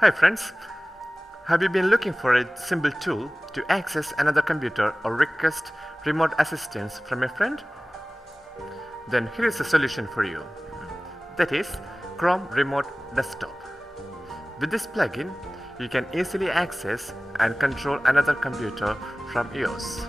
Hi friends, have you been looking for a simple tool to access another computer or request remote assistance from a friend? Then here is a solution for you. That is Chrome Remote Desktop. With this plugin, you can easily access and control another computer from yours.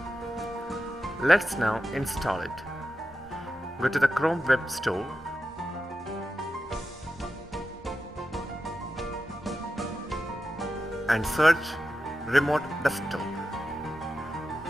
Let's now install it. Go to the Chrome Web Store and search Remote Desktop.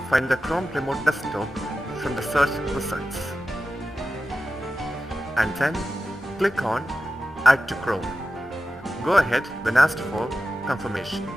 Find the Chrome Remote Desktop from the search results. And then click on Add to Chrome. Go ahead when asked for confirmation.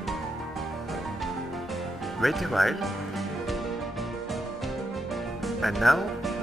Wait a while. And now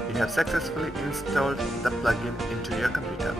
you have successfully installed the plugin into your computer.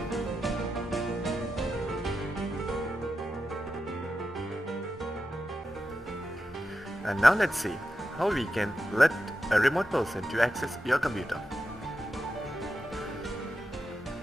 And now let's see how we can let a remote person to access your computer.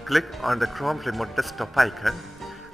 Click on the Chrome Remote Desktop icon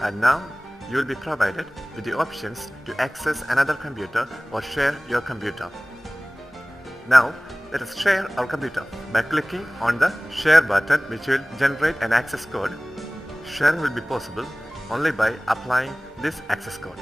and now you will be provided with the options to access another computer or share your computer. Now let us share our computer by clicking on the share button which will generate an access code. Sharing will be possible only by applying this access code.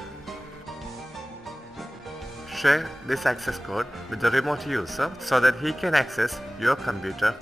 Share this access code with the remote user so that he can access your computer.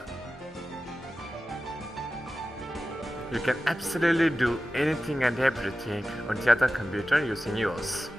You can absolutely do anything and everything on the other computer using yours.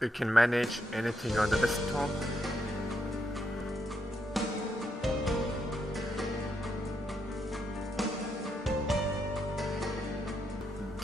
You can manage anything on the desktop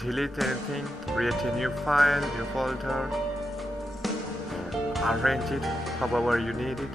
delete anything, create a new file, new folder, arrange it however you need it.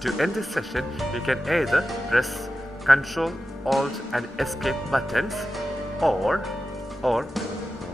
To end this session, you can either press Ctrl, Alt and Escape buttons or, or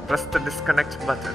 press the disconnect button.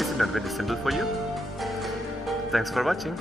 Is it not very simple for you? Thanks for watching.